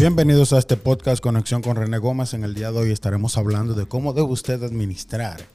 Bienvenidos a este podcast Conexión con René Gómez. En el día de hoy estaremos hablando de cómo debe usted administrar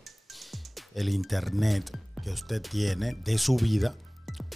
el internet que usted tiene de su vida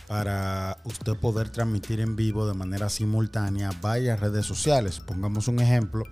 para usted poder transmitir en vivo de manera simultánea varias redes sociales. Pongamos un ejemplo.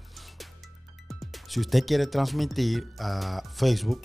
Si usted quiere transmitir a Facebook,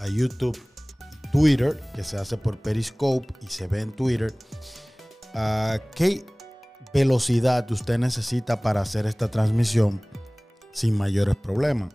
a YouTube, Twitter, que se hace por Periscope y se ve en Twitter, ¿a ¿qué velocidad usted necesita para hacer esta transmisión sin mayores problemas.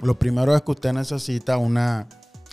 Lo primero es que usted necesita una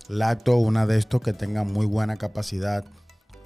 laptop, una de estos que tenga muy buena capacidad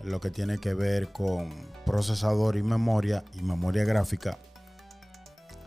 lo que tiene que ver con procesador y memoria y memoria gráfica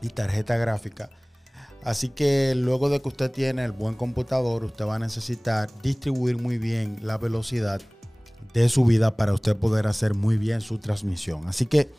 y tarjeta gráfica. Así que luego de que usted tiene el buen computador, usted va a necesitar distribuir muy bien la velocidad de su vida para usted poder hacer muy bien su transmisión. Así que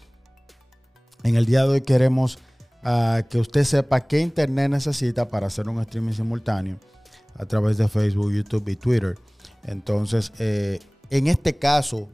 en el día de hoy queremos ah, que usted sepa qué internet necesita para hacer un streaming simultáneo a través de Facebook, YouTube y Twitter. Entonces, eh, en este caso,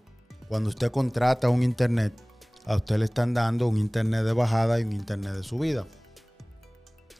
cuando usted contrata un internet, a usted le están dando un internet de bajada y un internet de subida.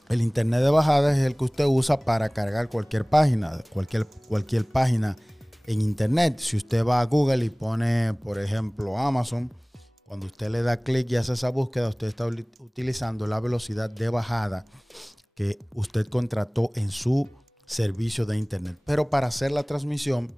El internet de bajada es el que usted usa para cargar cualquier página, cualquier, cualquier página en internet. Si usted va a Google y pone, por ejemplo, Amazon, cuando usted le da clic y hace esa búsqueda, usted está utilizando la velocidad de bajada que usted contrató en su servicio de internet. Pero para hacer la transmisión,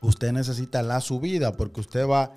usted necesita la subida porque usted va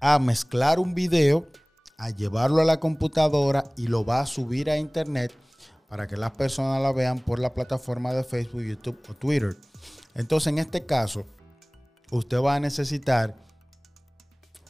a mezclar un video, a llevarlo a la computadora y lo va a subir a internet para que las personas la vean por la plataforma de Facebook, YouTube o Twitter. Entonces, en este caso, usted va a necesitar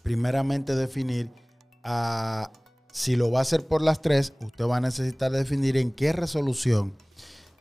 primeramente definir ah, si lo va a hacer por las tres, usted va a necesitar definir en qué resolución,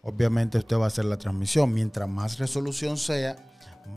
obviamente usted va a hacer la transmisión. Mientras más resolución sea,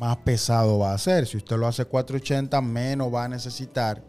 más pesado va a ser. Si usted lo hace 480, menos va a necesitar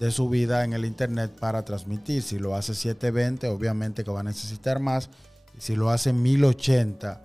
de su vida en el internet para transmitir. Si lo hace 720, obviamente que va a necesitar más. Si lo hace 1080,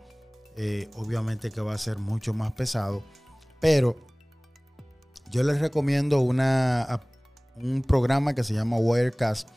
eh, obviamente que va a ser mucho más pesado. Pero yo les recomiendo una, un programa que se llama Wirecast,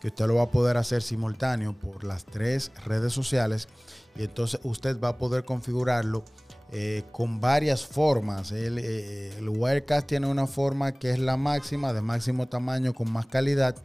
que usted lo va a poder hacer simultáneo por las tres redes sociales y entonces usted va a poder configurarlo eh, con varias formas. El, eh, el, Wirecast tiene una forma que es la máxima, de máximo tamaño, con más calidad,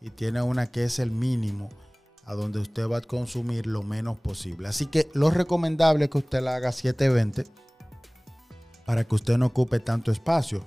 y tiene una que es el mínimo, a donde usted va a consumir lo menos posible. Así que lo recomendable es que usted la haga 720 para que usted no ocupe tanto espacio.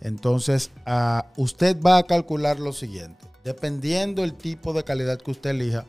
Entonces, ah, usted va a calcular lo siguiente. Dependiendo el tipo de calidad que usted elija,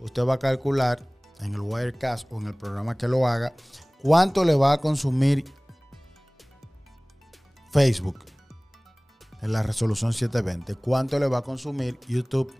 usted va a calcular en el Wirecast o en el programa que lo haga, cuánto le va a consumir Facebook en la resolución 720, cuánto le va a consumir YouTube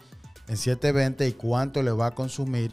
en 720 y cuánto le va a consumir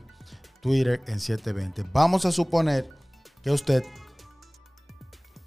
Twitter en 720. Vamos a suponer que usted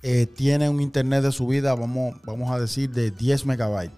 eh, tiene un internet de subida, vamos, vamos a decir, de 10 megabytes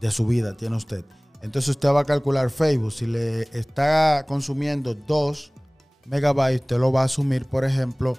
de subida tiene usted. Entonces usted va a calcular Facebook. Si le está consumiendo 2 megabytes, usted lo va a asumir, por ejemplo,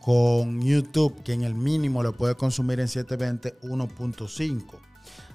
con YouTube, que en el mínimo le puede consumir en 720 1.5.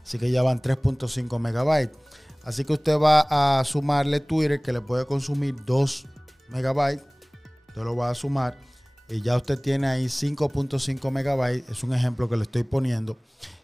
Así que ya van 3.5 megabytes. Así que usted va a sumarle Twitter, que le puede consumir 2 megabytes. Usted lo va a sumar y ya usted tiene ahí 5.5 megabytes, es un ejemplo que le estoy poniendo,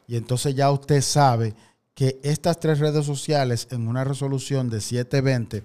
y entonces ya usted sabe que estas tres redes sociales en una resolución de 720,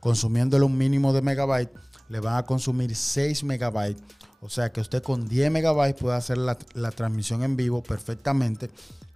consumiéndole un mínimo de megabytes, le van a consumir 6 megabytes. O sea que usted con 10 megabytes puede hacer la, la transmisión en vivo perfectamente,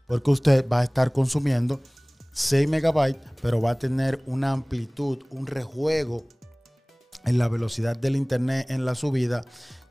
porque usted va a estar consumiendo 6 megabytes, pero va a tener una amplitud, un rejuego en la velocidad del internet en la subida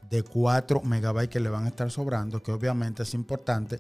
de 4 megabytes que le van a estar sobrando, que obviamente es importante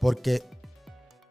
porque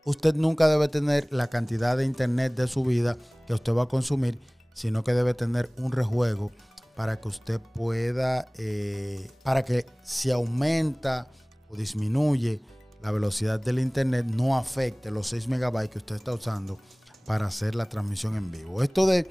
usted nunca debe tener la cantidad de internet de su vida que usted va a consumir, sino que debe tener un rejuego para que usted pueda, eh, para que si aumenta o disminuye la velocidad del internet, no afecte los 6 megabytes que usted está usando para hacer la transmisión en vivo. Esto de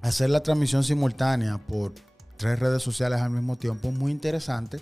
hacer la transmisión simultánea por tres redes sociales al mismo tiempo, muy interesante,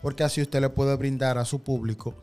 porque así usted le puede brindar a su público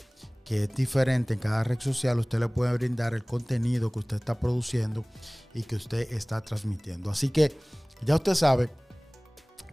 que es diferente en cada red social, usted le puede brindar el contenido que usted está produciendo y que usted está transmitiendo. Así que ya usted sabe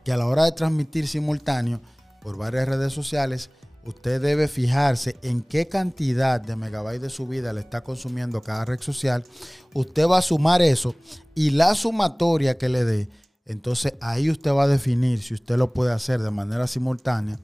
que a la hora de transmitir simultáneo por varias redes sociales, usted debe fijarse en qué cantidad de megabytes de subida le está consumiendo cada red social. Usted va a sumar eso y la sumatoria que le dé, entonces ahí usted va a definir si usted lo puede hacer de manera simultánea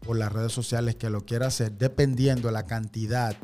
por las redes sociales que lo quiera hacer, dependiendo de la cantidad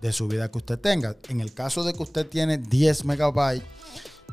de subida que usted tenga. En el caso de que usted tiene 10 megabytes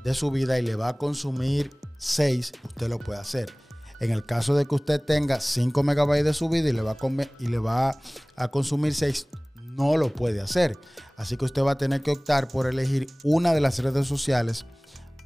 de subida y le va a consumir 6, usted lo puede hacer. En el caso de que usted tenga 5 megabytes de subida y le va y le va a consumir 6, no lo puede hacer. Así que usted va a tener que optar por elegir una de las redes sociales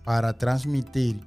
para transmitir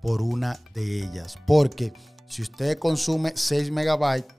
por una de ellas. Porque si usted consume 6 megabytes,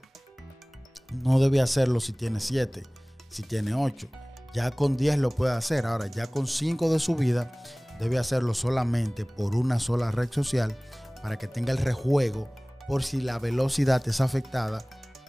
no debe hacerlo si tiene 7, si tiene 8. Ya con 10 lo puede hacer. Ahora, ya con 5 de su vida, debe hacerlo solamente por una sola red social para que tenga el rejuego por si la velocidad es afectada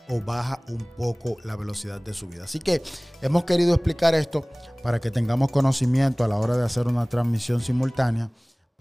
o baja un poco la velocidad de su vida. Así que hemos querido explicar esto para que tengamos conocimiento a la hora de hacer una transmisión simultánea,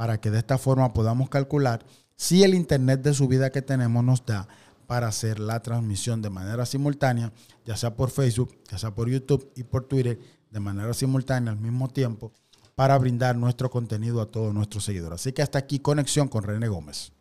para que de esta forma podamos calcular si el internet de subida que tenemos nos da para hacer la transmisión de manera simultánea, ya sea por Facebook, ya sea por YouTube y por Twitter, de manera simultánea al mismo tiempo, para brindar nuestro contenido a todos nuestros seguidores. Así que hasta aquí conexión con René Gómez.